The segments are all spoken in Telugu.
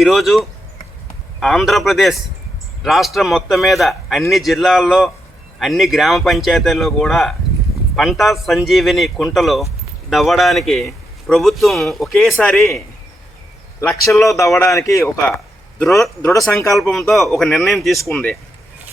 ఈరోజు ఆంధ్రప్రదేశ్ రాష్ట్రం మొత్తం మీద అన్ని జిల్లాల్లో అన్ని గ్రామ పంచాయతీల్లో కూడా పంట సంజీవిని కుంటలు దవ్వడానికి ప్రభుత్వం ఒకేసారి లక్షల్లో దవ్వడానికి ఒక దృఢ దృఢ సంకల్పంతో ఒక నిర్ణయం తీసుకుంది.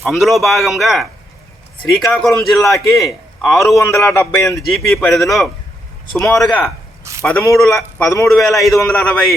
అందులో భాగంగా శ్రీకాకుళం జిల్లాకి ఆరు వందల డెబ్బై ఎనిమిది జీపీ పరిధిలో సుమారుగా పదమూడు పదమూడు వేల ఐదు వందల అరవై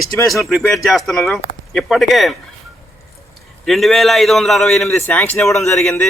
ఎస్టిమేషన్ ప్రిపేర్ చేస్తున్నారు. ఇప్పటికే రెండు వేల ఐదు వందల అరవై ఎనిమిది శాంక్షన్ ఇవ్వడం జరిగింది.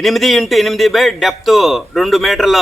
ఎనిమిది ఇంటూ ఎనిమిది బై డెప్త్ రెండు మీటర్ల.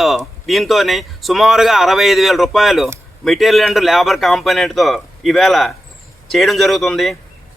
దీంతో సుమారుగా అరవై ఐదు వేల రూపాయలు మెటీరియల్ అండ్ లేబర్ కాంపోనెంట్తో ఈవేళ చేయడం జరుగుతుంది.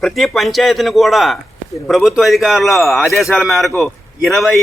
ప్రతి పంచాయతీని కూడా ప్రభుత్వ అధికారుల ఆదేశాల మేరకు ఇరవై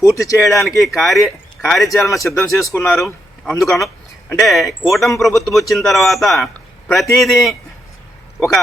పూర్తి చేయడానికి కార్య కార్యాచరణ సిద్ధం చేసుకున్నారు. అందుకను అంటే కూటమి ప్రభుత్వం వచ్చిన తర్వాత ప్రతిదీ ఒక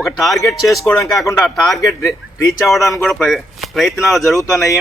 ఒక టార్గెట్ చేసుకోవడం కాకుండా టార్గెట్ రీ- రీచ్ అవ్వడానికి కూడా ప్ర ప్రయత్నాలు జరుగుతున్నాయి.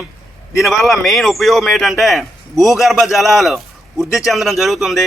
దీనివల్ల మెయిన్ ఉపయోగం ఏంటంటే భూగర్భ జలాలు వృద్ధి చెందడం జరుగుతుంది.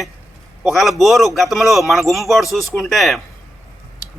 ఒకవేళ బోరు గతంలో మన గుమ్మపాడు చూసుకుంటే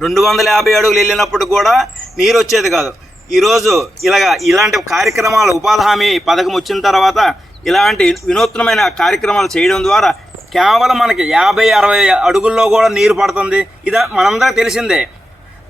రెండు వందల యాభై అడుగులు వెళ్ళినప్పుడు కూడా నీరు వచ్చేది కాదు. ఈరోజు ఇలాగ ఇలాంటి కార్యక్రమాలు ఉపాధి హామీ పథకం వచ్చిన తర్వాత ఇలాంటి వినూత్నమైన కార్యక్రమాలు చేయడం ద్వారా కేవలం మనకి యాభై అరవై అడుగుల్లో కూడా నీరు పడుతుంది. ఇది మనందరికీ తెలిసిందే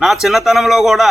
నా చిన్నతనంలో కూడా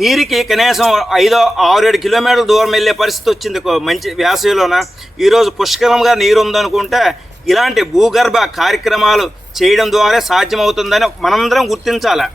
నీరుకి కనీసం ఐదో ఆరు ఏడు కిలోమీటర్ల దూరం వెళ్ళే పరిస్థితి వచ్చింది మంచి వేసవిలోన ఈరోజు పుష్కలంగా నీరు ఉందనుకుంటే ఇలాంటి భూగర్భ కార్యక్రమాలు చేయడం ద్వారా సాధ్యమవుతుందని మనందరం గుర్తించాలి.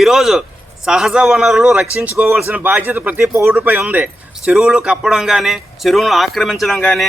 ఈరోజు సహజ వనరులు రక్షించుకోవాల్సిన బాధ్యత ప్రతి పౌరుడిపై ఉంది. చెరువులు కప్పడం కానీ చెరువులను ఆక్రమించడం కానీ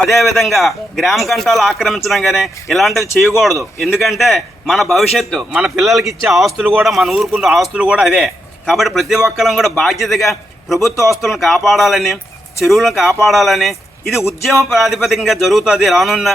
అదేవిధంగా గ్రామ కంటాలు ఆక్రమించడం కానీ ఇలాంటివి చేయకూడదు. ఎందుకంటే మన భవిష్యత్తు మన పిల్లలకి ఇచ్చే ఆస్తులు కూడా మన ఊరుకున్న ఆస్తులు కూడా అవే. కాబట్టి ప్రతి ఒక్కరం కూడా బాధ్యతగా ప్రభుత్వ ఆస్తులను కాపాడాలని చెరువులను కాపాడాలని ఇది ఉద్యమ ప్రాతిపదికంగా జరుగుతుంది రానున్న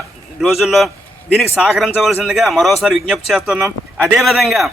రోజుల్లో. దీనికి సహకరించవలసిందిగా మరోసారి విజ్ఞప్తి చేస్తున్నాం. అదేవిధంగా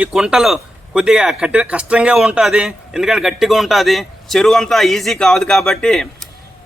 ఈ కుంటలు కొద్దిగా కట్టి కష్టంగా ఉంటుంది. ఎందుకంటే గట్టిగా ఉంటుంది. చెరువు అంతా ఈజీ కాదు కాబట్టి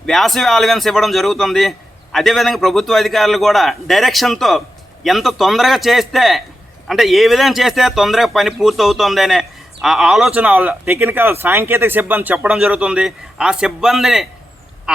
వేసవి ఆలవెన్స్ ఇవ్వడం జరుగుతుంది. అదేవిధంగా ప్రభుత్వ అధికారులు కూడా డైరెక్షన్తో ఎంత తొందరగా చేస్తే అంటే ఏ విధంగా చేస్తే తొందరగా పని పూర్తవుతుంది అనే ఆ ఆలోచన టెక్నికల్ సాంకేతిక సిబ్బంది చెప్పడం జరుగుతుంది. ఆ సిబ్బందిని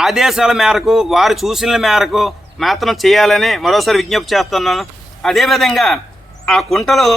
ఆదేశాల మేరకు వారు చూసిన మేరకు మాత్రం చేయాలని మరోసారి విజ్ఞప్తి చేస్తున్నాను. అదేవిధంగా ఆ కుంటలు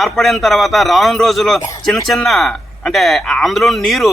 ఏర్పడిన తర్వాత రానున్న రోజుల్లో చిన్న చిన్న అంటే అందులో నీరు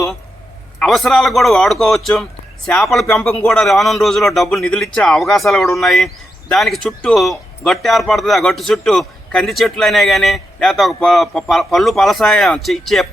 అవసరాలకు కూడా వాడుకోవచ్చు. చేపల పెంపకం కూడా రానున్న రోజుల్లో డబ్బులు నిధులు ఇచ్చే అవకాశాలు కూడా ఉన్నాయి. దానికి చుట్టూ గట్టు ఏర్పడుతుంది. ఆ గట్టు చుట్టూ కంది చెట్లు అయినా కానీ లేకపోతే ఒక ప- ప- ప- పళ్ళు పలసాయం ఇచ్చే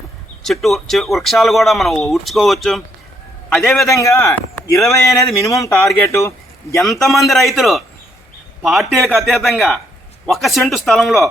చెట్టు చె- వృక్షాలు కూడా మనం ఉడ్చుకోవచ్చు అదేవిధంగా ఇరవై అనేది మినిమం టార్గెట్. ఎంతమంది రైతులు పార్టీలకు అతీతంగా ఒక సెంటు స్థలంలో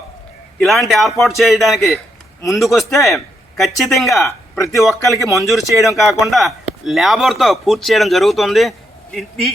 ఇలాంటి ఏర్పాటు చేయడానికి ముందుకొస్తే ఖచ్చితంగా ప్రతి ఒక్కరికి మంజూరు చేయడం కాకుండా లేబర్తో పూర్తి చేయడం జరుగుతుంది.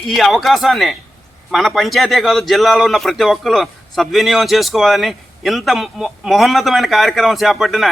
ఈ- అవకాశాన్ని మన పంచాయతీ కాదు జిల్లాలో ఉన్న ప్రతి ఒక్కరు సద్వినియోగం చేసుకోవాలని ఇంత మహోన్నతమైన కార్యక్రమం చేపట్టిన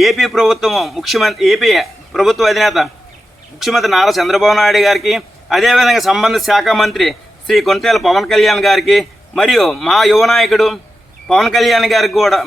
ఏపీ ప్రభుత్వం ముఖ్యమంత్రి ఏపీ ప్రభుత్వ అధినేత ముఖ్యమంత్రి నారా చంద్రబాబు నాయుడు గారికి అదేవిధంగా సంబంధిత శాఖ మంత్రి శ్రీ కొంటేల పవన్ కళ్యాణ్ గారికి మరియు మా యువ నాయకుడు పవన్ కళ్యాణ్ గారికి కూడా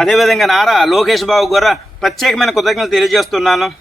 అదేవిధంగా నారా లోకేష్ బాబు కూడా ప్రత్యేకమైన కృతజ్ఞతలు తెలియజేస్తున్నాను.